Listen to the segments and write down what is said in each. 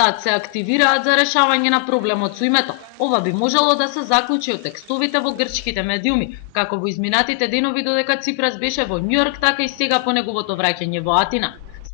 САД се активираат за решавање на проблемот со името. Ова би можело да се заклучи од текстовите во грчките медиуми, како во изминатите денови додека Ципрас беше во Њујорк, така и сега по неговото враќање во Атина.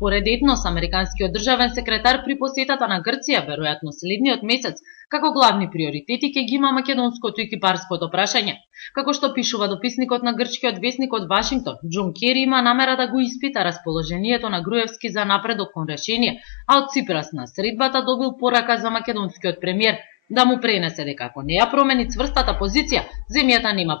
Според етнос, американскиот државен секретар при посетата на Грција, веројатно следниот месец, како главни приоритети ќе ги има македонското и кипарското прашање. Како што пишува дописникот на грчкиот вестник од Вашингтон, Џон Кери има намера да го испита расположението на Груевски за напредок кон решение, а од Ципрас на средбата добил порака за македонскиот премиер да му пренесе дека ако не ја промени цврстата позиција, земјата нема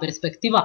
перспектива.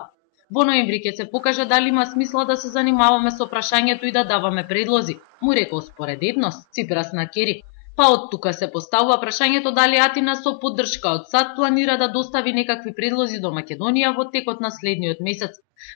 Во ноември ќе се покаже дали има смисла да се занимаваме со прашањето и да даваме предлози, му рекол споредебност Ципрас на Кери. Па од тука се поставува прашањето дали Атина со поддршка од САД планира да достави некакви предлози до Македонија во текот на следниот месец.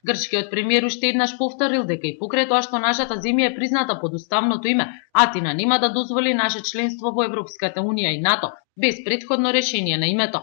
Грчкиот премиер уште еднаш повторил дека и покрај тоа што нашата земја е призната под уставното име, Атина нема да дозволи наше членство во Европската унија и НАТО без предходно решение на името.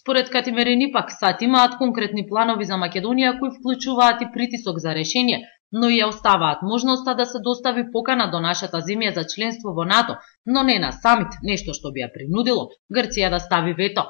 Според Катимерини пак САД имаат конкретни планови за Македонија кои вклучуваат и притисок за решение, но и ја оставаат можноста да се достави покана до нашата земја за членство во НАТО, но не на самит, нешто што би ја принудило Грција да стави вето.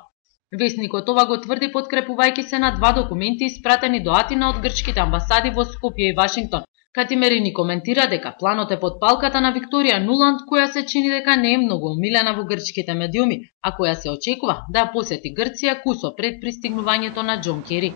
Весникот ова го тврди подкрепувајќи се на два документи испратени до Атина од грчките амбасади во Скопје и Вашингтон, Катимерини коментира дека планот е под палката на Викторија Нуланд, која се чини дека не е многу умилена во грчките медиуми, а која се очекува да ја посети Грција кусо пред пристигнувањето на Џон Кери.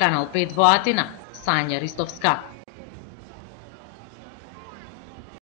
Канал 5 во Атина, Сања Ристовска.